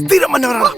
സ്ഥിരം മന്നവരാണ്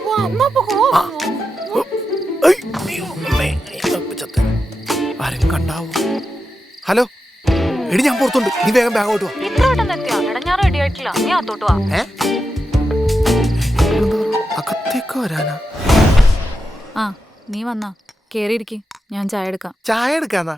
ആരും കണ്ടാവോ? ഹലോ എടി ഞാൻ പുറത്തുണ്ട്. നീ വേഗം ബാഗോട്ട് വാ. ഇത്ര പെട്ടെന്ന് എത്തിയോ എടാ ഞാൻ റെഡി ആയിട്ടില്ല. നീ അത്തോട്ട് വാ. ഏ? അകത്തേക്ക് വരാനാ? ആ നീ വന്നാ. കേറിയിരിക്ക്. ഞാൻ ചായ എടുക്കാം. ചായ എടുക്കാന്നാ?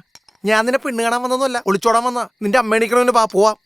ഞാൻ നിന്നെ പെണ്ണ് കാണാൻ വന്നതല്ല ഒളിച്ചോടാൻ വന്നാ. നിന്റെ അമ്മ എണീക്കണവന് പാ പോവാം.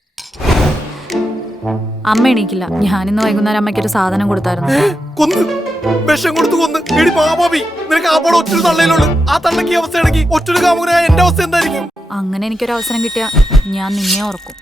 അമ്മ എണീക്കില്ല. ഞാനിന്ന് വൈകുന്നേരം വൈകുന്നേരം അമ്മയ്ക്കൊരു സാധനം കൊടുത്തായിരുന്നു. ഏ, കൊന്ന്. വിഷം കൊടുത്ത് കൊന്ന്. എടി മാമാബി നിനക്ക് ആപ്പോടെ ഒറ്റൊരു തള്ളയിലുള്ളു ആ തള്ളക്ക് ഈ അവസ്ഥയാണെങ്കിൽ ഒറ്റൊരു കാമുകനായ എന്റെ അവസ്ഥ എന്തായിരിക്കും? അങ്ങനെ എനിക്കൊരു അവസരം കിട്ടിയ ഞാൻ നിന്നെ ഓർക്കും.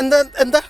എന്താ എന്താ?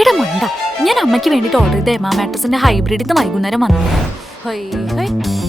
എടാ മണ്ട. ഞാൻ അമ്മയ്ക്ക് വേണ്ടിട്ട് ഓർഡർ ചെയ്ത എമാ മാട്രസിന്റെ ഹൈബ്രിഡ് ഇന്ന് വൈകുന്നേരം വന്നു. അമ്മ അല്ലേടി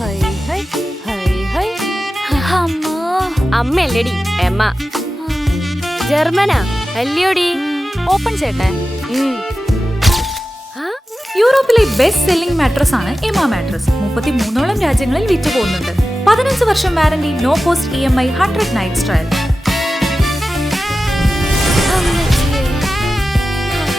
ഹൈ ഹൈ ഹൈ ഹൈ. അമ്മോ. അമ്മയല്ലേടി എമ്മ. ജർമ്മനാ. അല്ലയോടി. ഓപ്പൺ ചെയ്യട്ടെ. യൂറോപ്പിലെ ബെസ്റ്റ് സെല്ലിംഗ് മാട്രസ് ആണ് എമ മാട്രസ് മുപ്പത്തി മൂന്നോളം രാജ്യങ്ങളിൽ വിറ്റ് പോകുന്നുണ്ട് പതിനഞ്ച് വർഷം warranty no cost E M I hundred night trial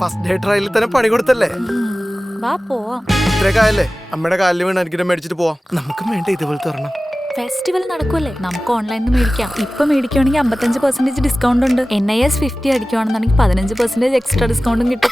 first day ട്രയലിൽ തന്നെ പണി കൊടുത്തല്ലേ? വാ പോവാം. ഇത്രയൊക്കെ ആയല്ലേ? അമ്മയുടെ കാലിൽ വീണ് അനുഗ്രഹം മേടിച്ചിട്ട് പോവാം. നമുക്കും വേണ്ട ഇതുപോലത്തെ ഒരെണ്ണം. ഫെസ്റ്റിവൽ നടക്കുമല്ലേ നമുക്ക് ഓൺലൈനിൽ നിന്ന് മേടിക്കാം. ഇപ്പൊ മേടിക്കുവാണെങ്കിൽ അമ്പത്തഞ്ച് പെർസെന്റേജ് ഡിസ്കൗണ്ട് ഉണ്ട്. എൻ ഐ എസ് ഫിഫ്റ്റി അടിക്കുവാണെന്നുണ്ടെങ്കിൽ പതിനഞ്ച് പെർസെന്റേജ് എക്സ്ട്രാ ഡിസ്കൗണ്ടും കിട്ടും.